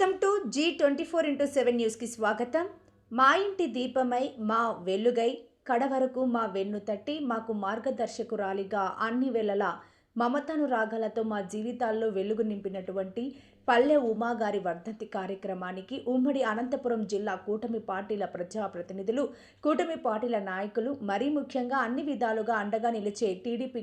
Welcome to Zee twenty four into seven న్యూస్కి స్వాగతం. మా ఇంటి దీపమై మా వెలుగై కడవరకు మా వెన్ను తట్టి మాకు మార్గదర్శకురాలిగా అన్ని వేళలా మమతను రాగాలతో మా జీవితాల్లో వెలుగు నింపినటువంటి పల్లె ఉమాగారి వర్ధంతి కార్యక్రమానికి ఉమ్మడి అనంతపురం జిల్లా కూటమి పార్టీల ప్రజాప్రతినిధులు కూటమి పార్టీల నాయకులు మరీ ముఖ్యంగా అన్ని విధాలుగా అండగా నిలిచే టీడీపీ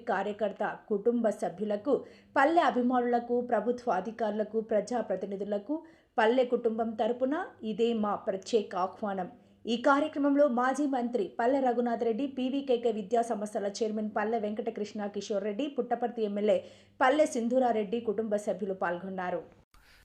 కార్యకర్త కుటుంబ సభ్యులకు పల్లె అభిమానులకు ప్రభుత్వ అధికారులకు ప్రజాప్రతినిధులకు పల్లె కుటుంబం తరపున ఇదే మా ప్రత్యేక ఆహ్వానం. ఈ కార్యక్రమంలో మాజీ మంత్రి పల్లె రఘునాథ్ రెడ్డి పీవీకేకే విద్యా సంస్థల చైర్మన్ పల్లె వెంకటకృష్ణ కిషోర్ రెడ్డి పుట్టపర్తి ఎమ్మెల్యే పల్లె సింధూరారెడ్డి కుటుంబ సభ్యులు పాల్గొన్నారు.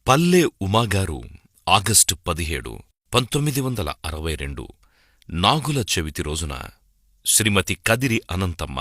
పల్లె ఉమాగారు ఆగస్టు పదిహేడు పంతొమ్మిది వందల అరవై రెండు నాగుల చవితి రోజున శ్రీమతి కదిరి అనంతమ్మ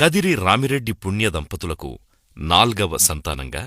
కదిరి రామిరెడ్డి పుణ్య దంపతులకు నాల్గవ సంతానంగా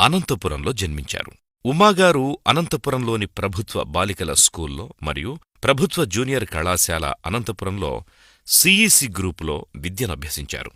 అనంతపురంలో జన్మించారు. ఉమాగారు అనంతపురంలోని ప్రభుత్వ బాలికల స్కూల్లో మరియు ప్రభుత్వ జూనియర్ కళాశాల అనంతపురంలో సిఈసి గ్రూపులో విద్యనభ్యసించారు.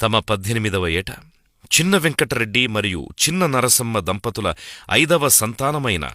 తమ పద్దెనిమిదవ ఏట చిన్న వెంకటరెడ్డి మరియు చిన్న నరసమ్మ దంపతుల ఐదవ సంతానమైన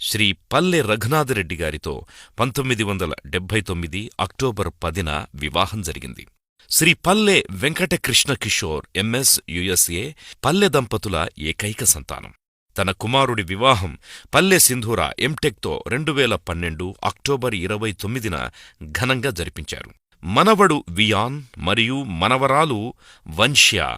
శ్రీ పల్లె రఘునాథరెడ్డి గారితో పంతొమ్మిది వందల డెబ్బై తొమ్మిది అక్టోబర్ పదిన వివాహం జరిగింది. శ్రీ పల్లె వెంకటకృష్ణ కిషోర్ ఎంఎస్ యుఎస్ఏ పల్లె దంపతుల ఏకైక సంతానం. తన కుమారుడి వివాహం పల్లె సింధూర ఎంటెక్తో రెండు వేల పన్నెండు అక్టోబర్ ఇరవై తొమ్మిదిన ఘనంగా జరిపించారు. మనవడు వియాన్ మరియు మనవరాలు వంశ్య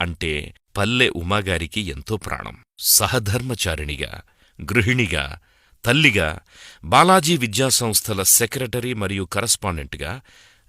అంటే పల్లె ఉమాగారికి ఎంతో ప్రాణం. సహధర్మచారిణిగా గృహిణిగా తల్లిగా బాలాజీ విద్యాసంస్థల సెక్రటరీ మరియు కరస్పాండెంట్గా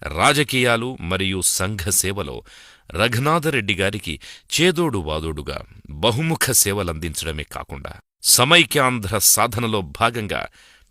రాజకీయాలు మరియు సంఘ సేవలో రఘునాథరెడ్డి గారికి చేదోడు వాదోడుగా బహుముఖ సేవలందించడమే కాకుండా సమైక్యాంధ్ర సాధనలో భాగంగా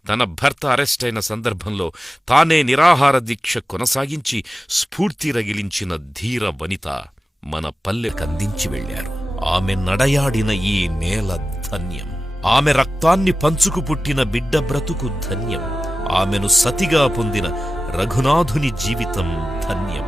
తన భర్త అరెస్టైన సందర్భంలో తానే నిరాహార దీక్ష కొనసాగించి స్ఫూర్తి రగిలించిన ధీర వనిత మన పల్లెకందించి వెళ్ళారు ఆమె నడయాడిన ఈ నేల ధన్యం. ఆమె రక్తాన్ని పంచుకు పుట్టిన బిడ్డ బ్రతుకు ధన్యం. ఆమెను సతిగా పొందిన రఘునాథుని జీవితం ధన్యం.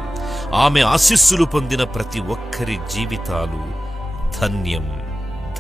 ఆమె ఆశీస్సులు పొందిన ప్రతి ఒక్కరి జీవితాలు ధన్యం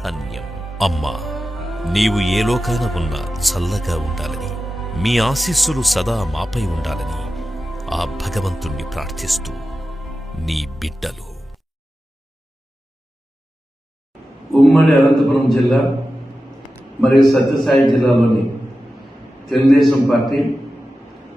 ధన్యం. అమ్మా నీవు ఏ లోకాన ఉన్నా చల్లగా ఉండాలని మీ ఆశీస్సులు సదా మాపై ఉండాలని ఆ భగవంతుణ్ణి ప్రార్థిస్తూ నీ బిడ్డలు. ఉమ్మడి అనంతపురం జిల్లా మరియు సత్యసాయి జిల్లాలోని Telugu Desam party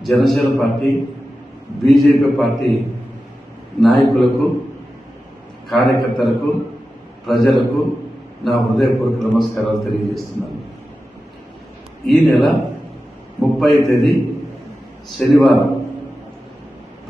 Janasena party BJP party నాయకులకు కార్యకర్తలకు ప్రజలకు నా హృదయపూర్వక నమస్కారాలు తెలియజేస్తున్నాను. ఈ నెల ముప్పై తేదీ శనివారం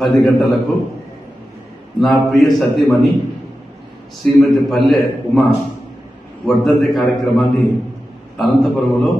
పది గంటలకు నా ప్రియ సతీమణి శ్రీమతి పల్లె ఉమా వర్ధంతి కార్యక్రమాన్ని అనంతపురంలో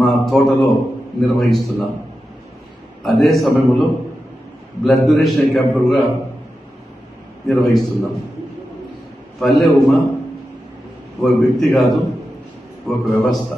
మా తోటలో నిర్వహిస్తున్నాం అదే సమయంలో బ్లడ్ డొనేషన్ క్యాంప్ కూడా నిర్వహిస్తున్నాం. పల్లె ఉమ ఒక వ్యక్తి కాదు ఒక వ్యవస్థ.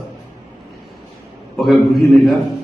ఒక గృహిణిగా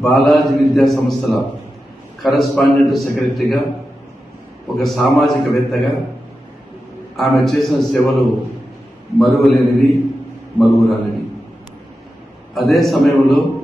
బాలాజీ విద్యా సంస్థల కరస్పాండెంట్ సెక్రటరీగా ఒక సామాజికవేత్తగా ఆమె చేసిన సేవలు మరువలేనివి మరువురానివి. అదే సమయంలో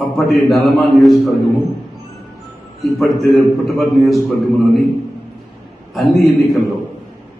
అప్పటి నలమా నియోజకవర్గము ఇప్పటి పుట్టపర్తి నియోజకవర్గంలోని అన్ని ఎన్నికల్లో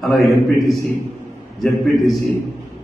అలాగే MPTC ZPTC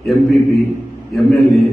MPP MLA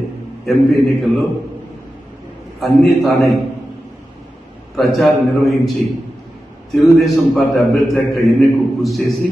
MP ఎన్నికల్లో అన్నీ తానే ప్రచారం నిర్వహించి తెలుగుదేశం పార్టీ అభ్యర్థి యొక్క ఎన్నికకు కృషి చేసి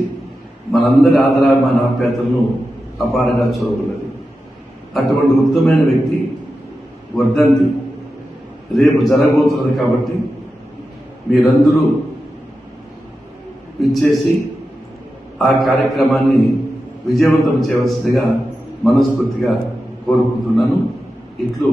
మనందరి ఆదరాభిమాన ఆప్యాతలను అపారంగా చూడగలదు. అటువంటి ఉత్తమైన వ్యక్తి వర్ధంతి రేపు జరగబోతున్నది కాబట్టి మీరందరూ ఇచ్చేసి ఆ కార్యక్రమాన్ని విజయవంతం చేయవలసిందిగా మనస్ఫూర్తిగా కోరుకుంటున్నాను. ఇట్లు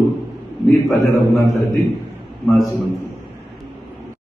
మీ పల్లె రఘునాథ్ రెడ్డి మాజీ మంత్రి.